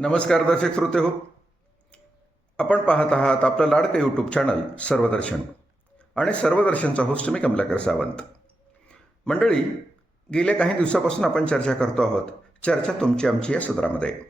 नमस्कार दर्शक श्रोते हो. आपण पाहत आहात आपलं लाडकं यूट्यूब चॅनल सर्वदर्शन. आणि सर्वदर्शनचा होस्ट मी कमलाकर सावंत. मंडळी गेल्या काही दिवसापासून आपण चर्चा करतो आहोत चर्चा तुमची आमची या सदरामध्ये.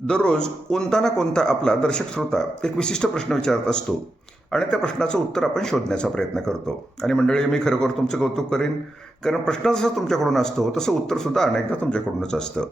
दररोज कोणता ना कोणता आपला दर्शक श्रोता एक विशिष्ट प्रश्न विचारत असतो आणि त्या प्रश्नाचं उत्तर आपण शोधण्याचा प्रयत्न करतो. आणि मंडळी मी खरोखर तुमचं कौतुक करेन. कारण प्रश्न जसा तुमच्याकडून असतो तसं उत्तरसुद्धा अनेकदा तुमच्याकडूनच असतं.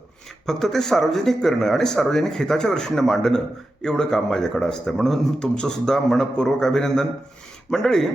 फक्त ते सार्वजनिक करणं आणि सार्वजनिक हिताच्या दृष्टीनं मांडणं एवढं काम माझ्याकडं असतं. म्हणून तुमचं सुद्धा मनपूर्वक अभिनंदन. मंडळी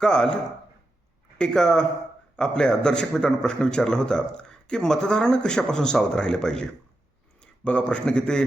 काल एका आपल्या दर्शक मित्रानं प्रश्न विचारला होता की मतदारानं कशापासून सावध राहिलं पाहिजे? बघा प्रश्न किती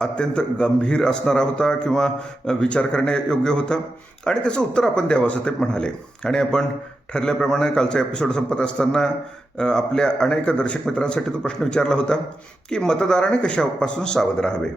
अत्यंत गंभीर असणारा होता किंवा विचार करण्यायोग्य होता. आणि त्याचं उत्तर आपण द्यावं असं ते म्हणाले. आणि आपण ठरल्याप्रमाणे कालचा एपिसोड संपत असताना आपल्या अनेक दर्शक मित्रांसाठी तो प्रश्न विचारला होता की मतदाराने कशापासून सावध राहावे?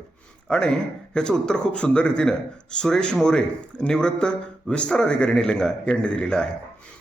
आणि ह्याचं उत्तर खूप सुंदर रीतीनं सुरेश मोरे निवृत्त विस्तार अधिकारी निलंगा यांनी दिलेलं आहे.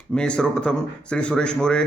मी सर्वप्रथम श्री सुरेश मोरे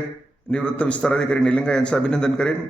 निवृत्त विस्तार अधिकारी निलंगा यांचं अभिनंदन करेन.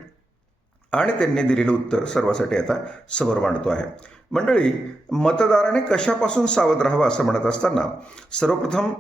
आणि त्यांनी दिलेलं उत्तर सर्वासाठी आता समोर मांडतो आहे. मंडळी मतदाराने कशापासून सावध राहावं असं म्हणत असताना सर्वप्रथम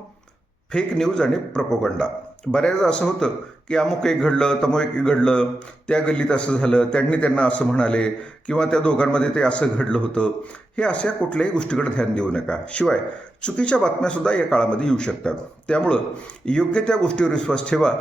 फेक न्यूज आणि प्रपोगंडा बऱ्याचदा असं होतं की अमुक एक घडलं तमुक एक घडलं त्या गल्लीत असं झालं त्यांनी त्यांना असं म्हणाले किंवा त्या दोघांमध्ये ते असं घडलं होतं. हे अशा कुठल्याही गोष्टीकडे ध्यान देऊ नका. शिवाय चुकीच्या बातम्यासुद्धा या काळामध्ये येऊ शकतात. त्यामुळं योग्य त्या गोष्टीवर विश्वास ठेवा.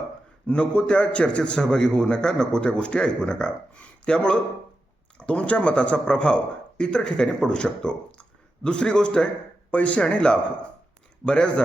नको त्या चर्चेत सहभागी होऊ नका नको त्या गोष्टी ऐकू नका. त्यामुळं तुमच्या मताचा प्रभाव इतर ठिकाणी पडू शकतो. दुसरी गोष्ट आहे पैसे आणि लाभ. बऱ्याचदा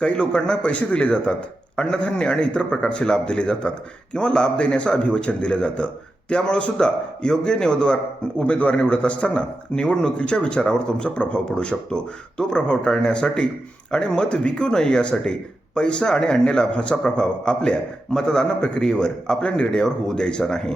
काही लोकांना पैसे दिले जातात अन्नधान्य आणि इतर प्रकारचे लाभ दिले जातात किंवा लाभ देण्याचं अभिवचन दिलं जातं. त्यामुळं सुद्धा योग्य निवडवार उमेदवार निवडत असताना निवडणुकीच्या विचारावर तुमचा प्रभाव पडू शकतो. तो प्रभाव टाळण्यासाठी आणि मत विकू नये यासाठी पैसा आणि अन्य लाभाचा प्रभाव आपल्या मतदान प्रक्रियेवर आपल्या निर्णयावर होऊ द्यायचा नाही.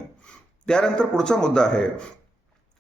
त्यानंतर पुढचा मुद्दा आहे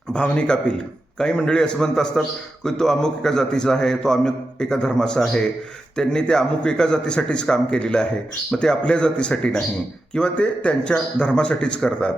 भावनिक अपील. काही मंडळी असं म्हणत असतात की तो अमुक एका जातीचा आहे तो अमुक एका धर्माचा आहे. त्यांनी ते अमुक एका जातीसाठीच काम केलेलं आहे. मग ते आपल्या जातीसाठी नाही किंवा ते त्यांच्या धर्मासाठीच करतात.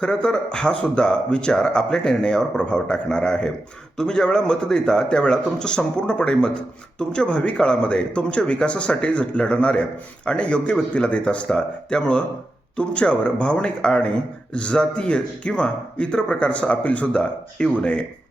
खरं तर हा सुद्धा विचार आपल्या निर्णयावर प्रभाव टाकणारा आहे. तुम्ही ज्यावेळा मत देता त्यावेळा तुमचं संपूर्णपणे मत तुमच्या भावी काळामध्ये तुमच्या विकासासाठी झ- लढणाऱ्या आणि योग्य व्यक्तीला देत असता त्यामुळं तुमच्यावर भावनिक आणि जातीय किंवा इतर प्रकारचं अपीलसुद्धा येऊ नये.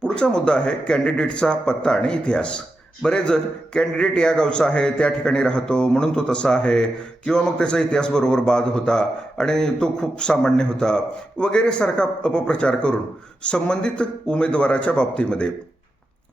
पुढचा मुद्दा आहे कॅन्डिडेटचा पत्ता आणि इतिहास. बरेच जण कॅन्डिडेट या गावचा आहे त्या ठिकाणी राहतो म्हणून तो तसा आहे. किंवा मग त्याचा इतिहास बरोबर बाद होता आणि तो खूप सामान्य होता. वगैरे सारखा अपप्रचार करून संबंधित उमेदवाराच्या बाबतीमध्ये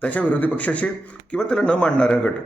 त्याच्या विरोधी पक्षाशी किंवा त्याला न मानणारा गट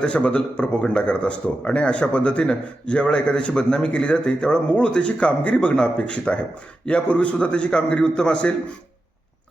त्याच्याबद्दल प्रपोगंडा करत असतो. आणि अशा पद्धतीनं ज्यावेळा एखाद्याची बदनामी केली जाते त्यावेळा मूळ त्याची कामगिरी बघणं अपेक्षित आहे. यापूर्वी सुद्धा त्याची कामगिरी उत्तम असेल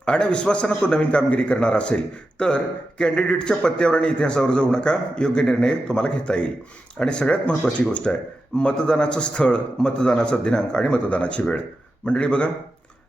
आणि विश्वासानं तो नवीन कामगिरी करणार असेल तर कॅन्डिडेटच्या पत्त्यावर आणि इतिहासावर जाऊ नका. योग्य निर्णय तुम्हाला घेता येईल. आणि सगळ्यात महत्त्वाची गोष्ट आहे मतदानाचं स्थळ मतदानाचा दिनांक आणि मतदानाची वेळ. मंडळी बघा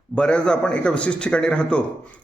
बऱ्याचदा आपण एका विशिष्ट ठिकाणी राहतो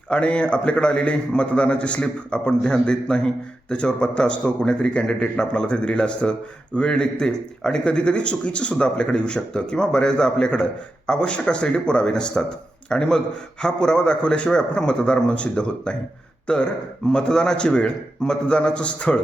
आणि आपल्याकडे आलेली मतदानाची स्लिप आपण ध्यान देत नाही. त्याच्यावर पत्ता असतो कोणीतरी कॅन्डिडेटनं आपल्याला ते दिलेलं असतं. वेळ निघते आणि कधीकधी चुकीचं सुद्धा आपल्याकडे येऊ शकतं किंवा बऱ्याचदा आपल्याकडं आवश्यक असलेले पुरावे नसतात. आणि मग हा पुरावा दाखवल्याशिवाय आपण मतदार म्हणून सिद्ध होत नाही. तर मतदानाची वेळ मतदानाचं स्थळ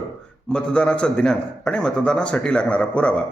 मतदानाचा दिनांक आणि मतदानासाठी लागणारा पुरावा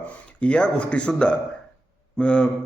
या गोष्टीसुद्धा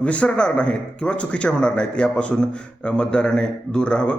विसरणार नाहीत किंवा चुकीच्या होणार नाहीत यापासून मतदाराने दूर राहावं.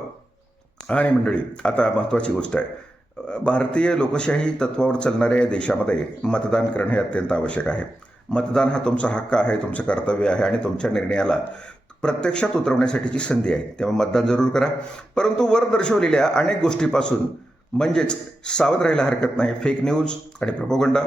आणि मंडळी आता महत्त्वाची गोष्ट आहे. भारतीय लोकशाही तत्वावर चालणाऱ्या या देशामध्ये मतदान करणे हे अत्यंत आवश्यक आहे. मतदान हा तुमचा हक्क आहे तुमचं कर्तव्य आहे आणि तुमच्या निर्णयाला प्रत्यक्षात उतरवण्यासाठीची संधी आहे. तेव्हा मतदान जरूर करा. परंतु वर दर्शवलेल्या अनेक गोष्टीपासून म्हणजेच सावध राहायला हरकत नाही. फेक न्यूज आणि प्रपोगंडा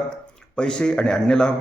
पैसे आणि अन्य लाभ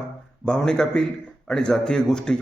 भावनिक अपील आणि जातीय गोष्टी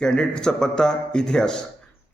कॅन्डिडेटचा पत्ता इतिहास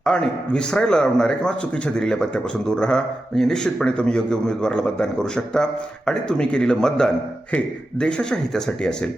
आणि विसरायला लावणाऱ्या किंवा चुकीच्या दिलेल्या पत्त्यापासून दूर राहा. म्हणजे निश्चितपणे तुम्ही योग्य उमेदवाराला मतदान करू शकता आणि तुम्ही केलेलं मतदान हे देशाच्या हितासाठी असेल.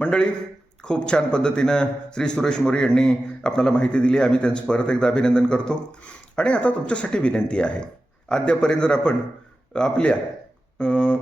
मंडळी खूप छान पद्धतीनं श्री सुरेश मोरे यांनी आपल्याला माहिती दिली. आम्ही त्यांचं परत एकदा अभिनंदन करतो. आणि आता तुमच्यासाठी विनंती आहे. अद्यापर्यंत जर आपण आपल्या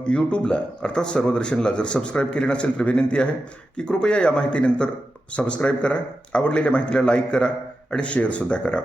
यूट्यूबला अर्थात सर्वदर्शनला जर सबस्क्राईब केले नसेल तर विनंती आहे की कृपया या माहितीनंतर सबस्क्राईब करा. आवडलेल्या माहितीला लाईक करा आणि शेअरसुद्धा करा.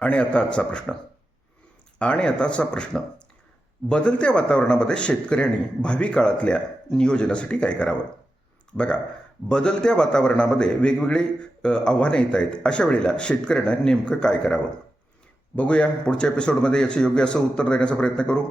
आणि आता आजचा प्रश्न. आणि आताचा प्रश्न. बदलत्या वातावरणामध्ये शेतकऱ्यांनी भावी काळातल्या नियोजनासाठी काय करावं? बघा बदलत्या वातावरणामध्ये वेगवेगळी आव्हाने आव्हानं येत आहेत. अशा वेळेला शेतकऱ्यांना नेमकं काय करावं? बघूया पुढच्या एपिसोडमध्ये याचं योग्य असं उत्तर देण्याचा प्रयत्न करू.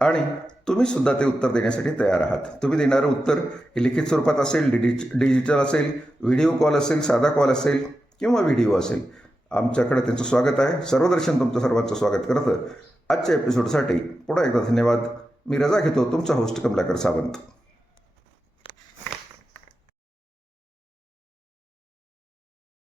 आणि तुम्ही सुद्धा ते उत्तर देण्यासाठी तयार आहात. तुम्ही देणारं उत्तर हे लिखित स्वरूपात असेल डिजिट डिजिटल असेल व्हिडिओ कॉल असेल साधा कॉल असेल किंवा व्हिडिओ असेल. आमच्याकडे त्यांचं स्वागत आहे. सर्वदर्शन तुमचं सर्वांचं स्वागत करतं. आजच्या एपिसोडसाठी पुन्हा एकदा धन्यवाद. मी रजा घेतो. तुमचा होस्ट कमलाकर सावंत.